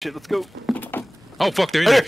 Shit, let's go. Oh fuck, they're in there.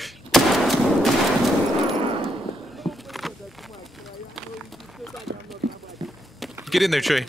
Get in there, Trey.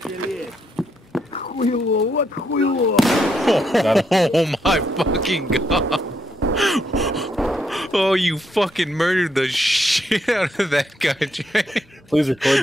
Хуйло, What? Oh my fucking god. Oh, you fucking murdered the shit out of that guy, Trey. Please record